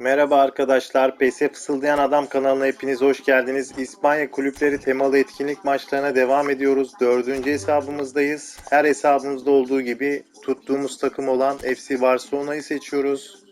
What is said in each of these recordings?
Merhaba arkadaşlar, PS Fısıldayan Adam kanalına hepiniz hoş geldiniz. İspanya kulüpleri temalı etkinlik maçlarına devam ediyoruz. Dördüncü hesabımızdayız. Her hesabımızda olduğu gibi tuttuğumuz takım olan FC Barcelona'yı seçiyoruz.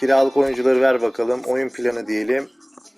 Kiralık oyuncuları ver bakalım. Oyun planı diyelim.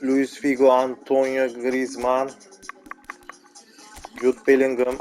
Luis Figo, Antonio Griezmann, Jude Bellingham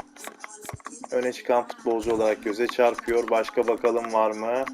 öne çıkan futbolcu olarak göze çarpıyor. Başka bakalım var mı?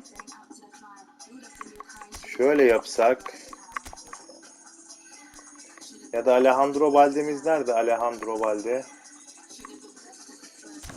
Şöyle yapsak. Ya da Alejandro Balde'miz nerede? Alejandro Balde.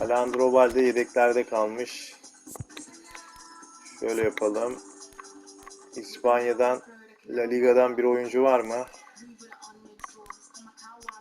Alejandro Balde yedeklerde kalmış. Şöyle yapalım. İspanya'dan, La Liga'dan bir oyuncu var mı?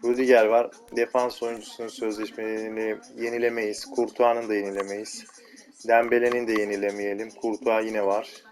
Rüdiger var. Defans oyuncusunun sözleşmelerini yenilemeyiz. Courtois'ın da yenilemeyiz. Dembele'nin de yenilemeyelim. Courtois yine var.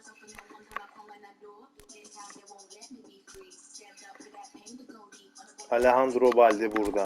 Alejandro Balde burada.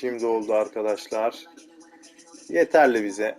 Şimdi oldu arkadaşlar. Yeterli bize.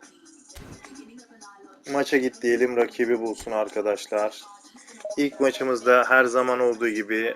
Maça git diyelim rakibi bulsun arkadaşlar. İlk maçımızda her zaman olduğu gibi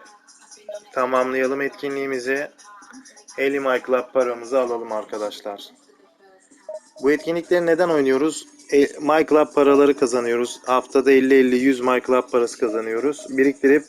tamamlayalım etkinliğimizi. 50 My Club paramızı alalım arkadaşlar. Bu etkinlikleri neden oynuyoruz? E, My Club paraları kazanıyoruz. Haftada 50-50-100 My Club parası kazanıyoruz. Biriktirip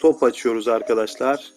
top açıyoruz arkadaşlar.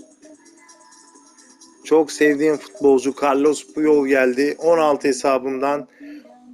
Çok sevdiğim futbolcu Carlos Puyol geldi. 16 hesabımdan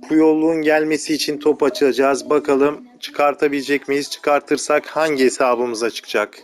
Puyol'un gelmesi için top açacağız. Bakalım çıkartabilecek miyiz? Çıkartırsak hangi hesabımıza çıkacak?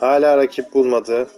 Hala rakip bulmadı.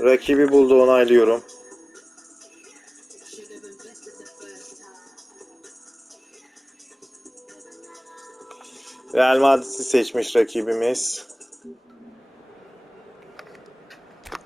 Rakibi buldu onaylıyorum. Real Madrid'i seçmiş rakibimiz.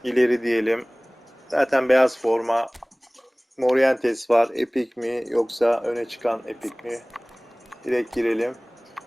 İleri diyelim. Zaten beyaz forma. Morientes var. Epic mi yoksa öne çıkan Epic mi? Direkt girelim.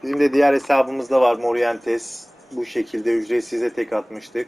Bizim de diğer hesabımızda var Morientes. Bu şekilde ücretsize tek atmıştık.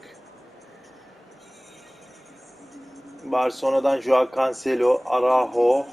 Barcelona'dan Joao Cancelo, Araujo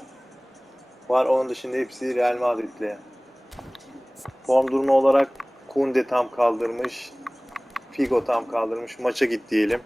var. Onun dışında hepsi Real Madrid'li. Form durumu olarak Kunde tam kaldırmış. Figo tam kaldırmış. Maça git diyelim.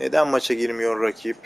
Neden maça girmiyor rakip?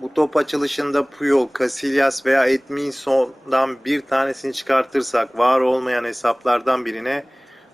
Bu top açılışında Puyol, Casillas veya Edminson'dan bir tanesini çıkartırsak var olmayan hesaplardan birine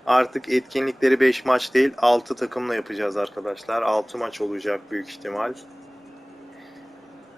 artık etkinlikleri 5 maç değil 6 takımla yapacağız arkadaşlar. 6 maç olacak büyük ihtimal.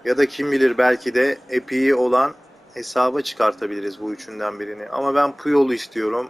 Ya da kim bilir belki de epiği olan hesaba çıkartabiliriz bu üçünden birini. Ama ben Puyol'u istiyorum.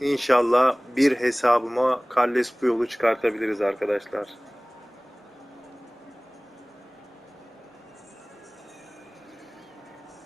İnşallah bir hesabıma Carles Puyol'u çıkartabiliriz arkadaşlar.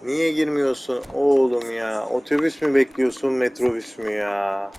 Niye girmiyorsun oğlum ya? Otobüs mü bekliyorsun, metrobüs mü ya?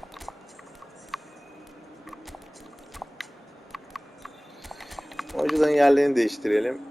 Hocaların yerlerini değiştirelim.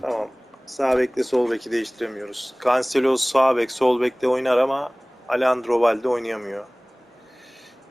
Tamam. Sağ bekle sol beki değiştiremiyoruz. Cancelo sağ bek sol bekte oynar ama Alejandro Valde oynayamıyor.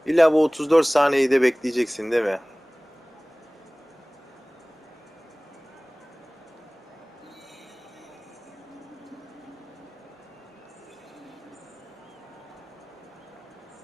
İlla bu 34 saniyeyi de bekleyeceksin değil mi?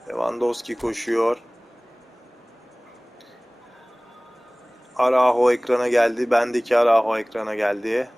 Lewandowski koşuyor. Araujo ekrana geldi. Bendeki Araujo ekrana geldi.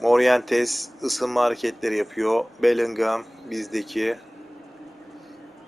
Morientes ısınma hareketleri yapıyor. Bellingham bizdeki.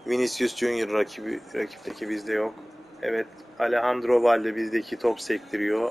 Vinicius Junior rakibi, rakipteki bizde yok. Evet Alejandro Valde bizdeki top sektiriyor.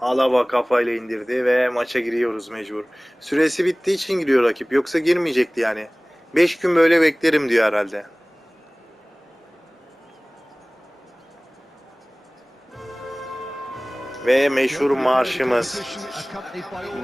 Alaba kafayla indirdi ve maça giriyoruz mecbur. Süresi bittiği için giriyor rakip. Yoksa girmeyecekti yani. 5 gün böyle beklerim diyor herhalde. Ve meşhur marşımız.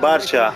Barça,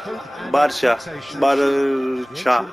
Barça, Barça.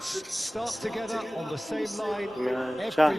Barça.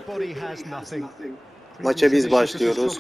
Maça biz başlıyoruz.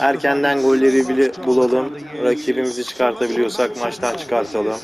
Erkenden golleri bile bulalım. Rakibimizi çıkartabiliyorsak maçtan çıkartalım.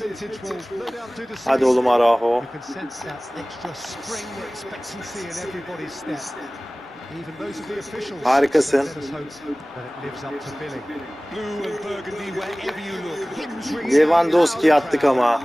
Hadi oğlum Araujo. Harikasın. Lewandowski attık ama.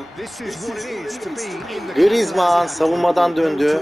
Griezmann savunmadan döndü.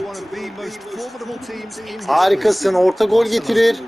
Harikasın. Orta gol getirir.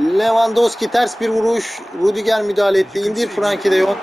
Lewandowski ters bir vuruş. Rudiger müdahale etti. İndir Frankie de Jong.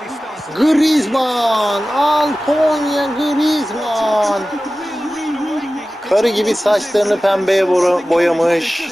Griezmann! Antonio Griezmann! Karı gibi saçlarını pembeye boyamış.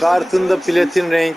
Kartında platin renk.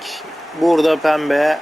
Burada pembe.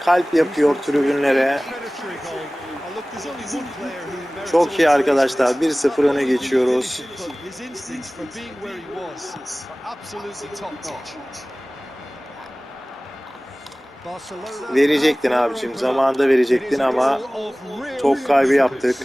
Kalp yapıyor tribünlere. Çok iyi arkadaşlar. 1-0 öne geçiyoruz. Verecektin abicim. Zamanında verecektin ama top kaybı yaptık.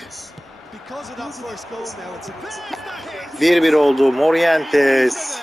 1-1 oldu. Morientes.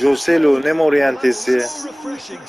Joselu ne Morientes'i.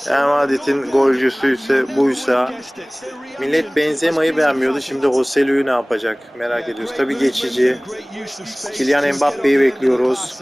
Real Madrid'in golcüsüyse buysa. Millet Benzema'yı beğenmiyordu. Şimdi Joselu'yu ne yapacak merak ediyoruz. Tabii geçici. Kylian Mbappe'yi bekliyoruz.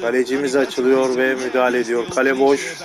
Kalecimiz açılıyor ve müdahale ediyor. Kale boş.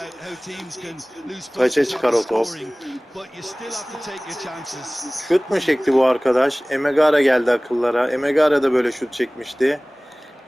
Kaça çıkar o top? Şut mu çekti bu arkadaş? Emegara geldi akıllara. Emegara da böyle şut çekmişti.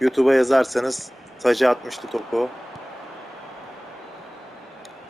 YouTube'a yazarsanız tacı atmıştı topu.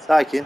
Sakin.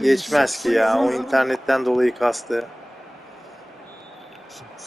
Geçmez ki ya. O internetten dolayı kastı.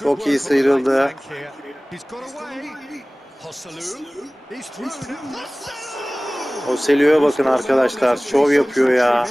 Çok iyi sıyrıldı. Oselio'ya bakın arkadaşlar. Şov yapıyor ya.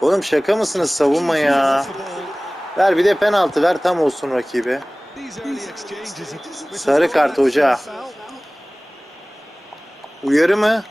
Oğlum şaka mısınız? Savunma ya. Ver bir de penaltı ver tam olsun rakibi. Sarı kart hoca. Uyarı mı?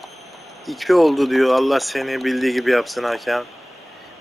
İki oldu diyor. Allah seni bildiği gibi yapsın hakem.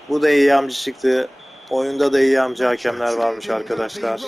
Bu da iyi amca çıktı. Oyunda da iyi amca hakemler varmış arkadaşlar.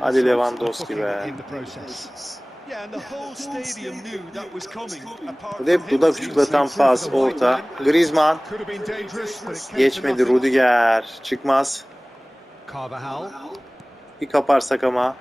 Hadi Lewandowski be. Hep dudak uçuklatan pas orta. Griezmann geçmedi Rudiger. Çıkmaz. Bir kaparsak ama.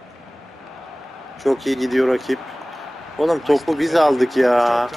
Çok iyi gidiyor rakip. Oğlum topu biz aldık ya.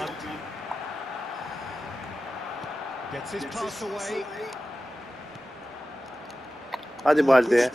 Hadi Balde.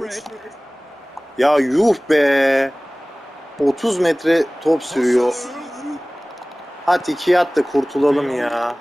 Ya yuh be. 30 metre top sürüyor. Hadi iki at da kurtulalım ya.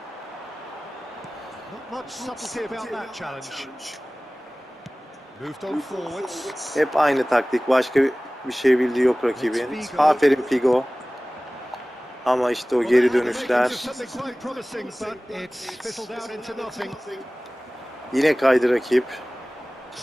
Hep aynı taktik. Başka bir şey bildiği yok rakibin. Aferin Figo. Ama işte o geri dönüşler. Yine kaydı rakip.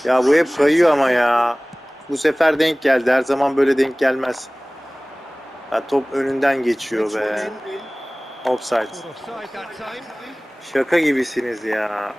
Ya bu hep kayıyor ama ya. Bu sefer denk geldi. Her zaman böyle denk gelmez. Ha, top önünden geçiyor be. Offside. Şaka gibisiniz ya.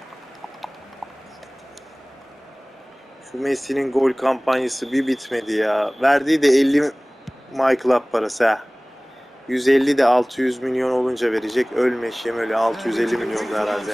Şu Messi'nin gol kampanyası bir bitmedi ya. Verdiği de 50 My Club parası ha. 150 de 600 milyon olunca verecek. Ölme öyle 650 milyon da herhalde.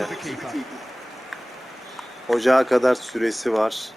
Ocağa kadar süresi var.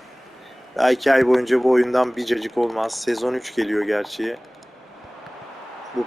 Daha iki ay boyunca bu oyundan bir cacık olmaz. Sezon 3 geliyor gerçi. Bu?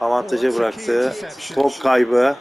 Avantaja bıraktı. Top kaybı.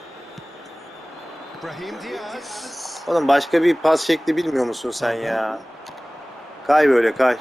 Oğlum başka bir pas şekli bilmiyor musun sen ya? Kay böyle kay.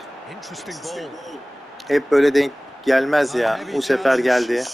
Hep böyle denk gelmez ya. Bu sefer geldi.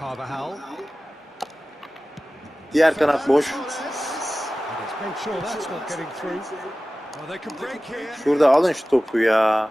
Carvajal. Diğer kanat boş. Şurada alın şu topu ya.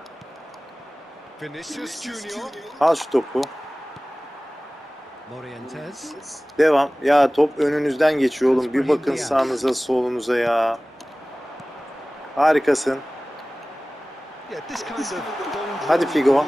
Al şu topu. Devam. Ya top önünüzden geçiyor oğlum. Bir bakın sağınıza solunuza ya. Harikasın. Hadi Figo.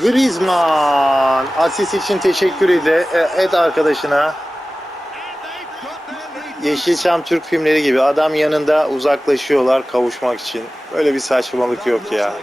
Griezmann. Asist için teşekkür ede, e, et arkadaşına. Yeşilçam Türk filmleri gibi adam yanında uzaklaşıyorlar kavuşmak için. Böyle bir saçmalık yok ya.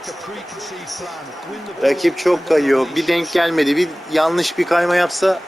Rakip çok kayıyor. Bir denk gelmedi. Bir yanlış bir kayma yapsa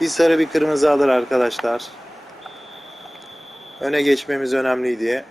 bir sarı bir kırmızı alır arkadaşlar. Öne geçmemiz önemliydi.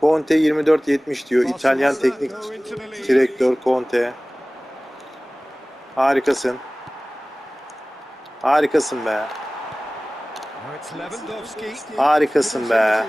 Conte 24-70 diyor. İtalyan teknik direktör Conte. Harikasın. Harikasın be. Harikasın be.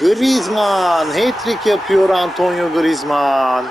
Griezmann. Hat-trick yapıyor Antonio Griezmann.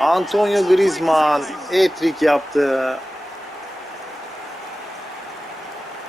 Antonio Griezmann hat-trick yaptı.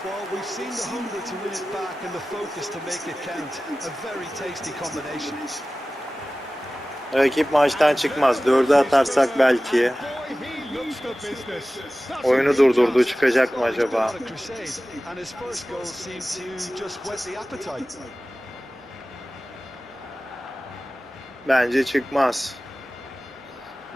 Well. Rakip maçtan çıkmaz. Dörde atarsak belki. Oyunu durdurdu. Çıkacak mı acaba? Bence çıkmaz.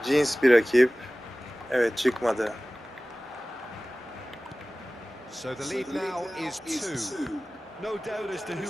Cins bir rakip. Evet çıkmadı. So the lead now is two.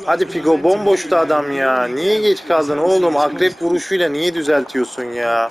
Hadi momentum bomboştu adam ya. Niye geç kaldın oğlum? Akrep vuruşuyla niye düzeltiyorsun ya?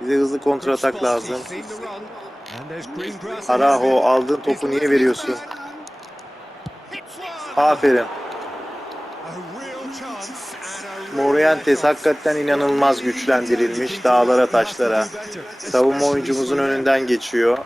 Bize hızlı kontratak lazım. Araho aldığın topu niye veriyorsun? Aferin. Morientes hakikaten inanılmaz güçlendirilmiş dağlara taşlara. Savunma oyuncumuzun önünden geçiyor.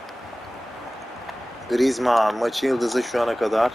Griezmann maçın yıldızı şu ana kadar.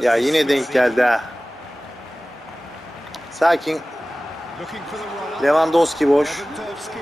Ya yine denk geldi ha. Sakin. Lewandowski boş. Lewandowski.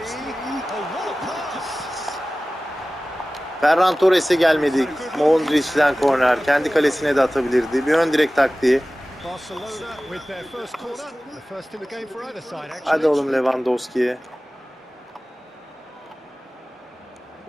Ferran Torres'e gelmedik. Modric'den korner. Kendi kalesine de atabilirdi. Bir ön direk taktiği. Barcelona with their first corner. The first in the game for either side, actually. Hadi oğlum Lewandowski.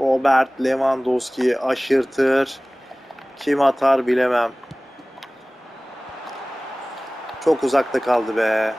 Robert Lewandowski aşırtır. Kim atar bilemem. Çok uzakta kaldı be.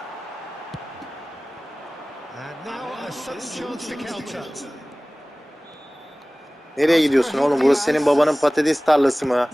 Nereye gidiyorsun oğlum? Burası senin babanın patates tarlası mı?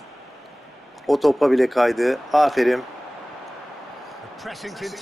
O topa bile kaydı. Aferin.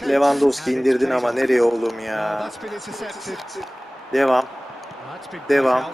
Lewandowski indirdin ama nereye oğlum ya? Devam. Devam.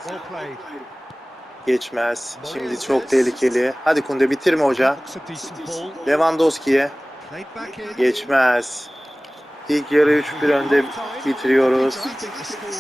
Geçmez. Şimdi çok tehlikeli. Hadi Kunde bitirme hoca. Lewandowski'ye. Geçmez. İlk yarı 3-1 önde bitiriyoruz. I think the score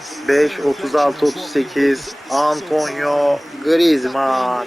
is 5 36 38 Antonio Griezmann.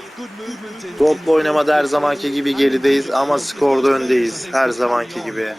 Topla oynamada her zamanki gibi gerideyiz ama skorda öndeyiz her zamanki gibi.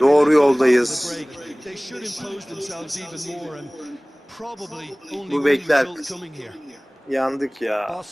Doğru yoldayız. Bu bekler. Yandık ya.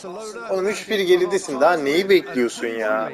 Oğlum 3-1 geridesin daha neyi bekliyorsun ya?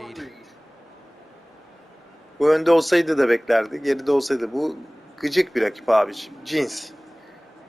Bu önde olsaydı da beklerdi. Geride olsaydı bu gıcık bir rakip abiciğim. Cins.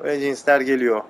Böyle cinsler geliyor.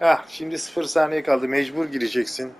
Ah şimdi 0 saniye kaldı. Mecbur gireceksin.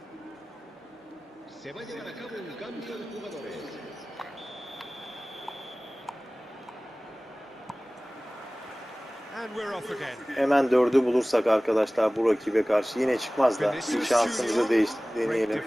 Hemen dördü bulursak arkadaşlar bu rakibe karşı yine çıkmaz da bir şansımızı değiş deneyelim.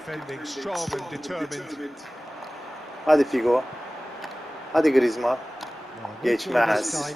Hadi Figo. Hadi Griezmann. Geçmez.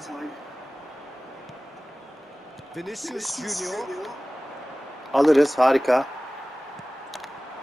Vinicius Junior. Alırız harika.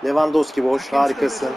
Lewandowski boş harikasın.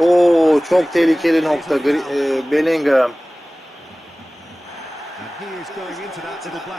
Oo çok tehlikeli nokta e, Bellingham.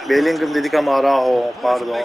Bellingham dedik ama Araujo pardon.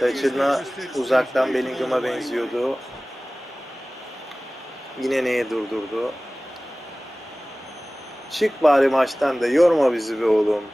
Saçına uzaktan Bellingham'a benziyordu. Yine neye durdurdu? Çık bari maçtan da yorma bizi be oğlum.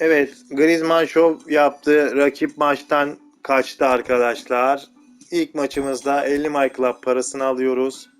Evet, Griezmann şov yaptı. Rakip maçtan kaçtı arkadaşlar. İlk maçımızda 50 My Club parasını alıyoruz.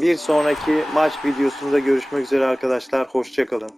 Bir sonraki maç videosunda görüşmek üzere arkadaşlar. Hoşçakalın.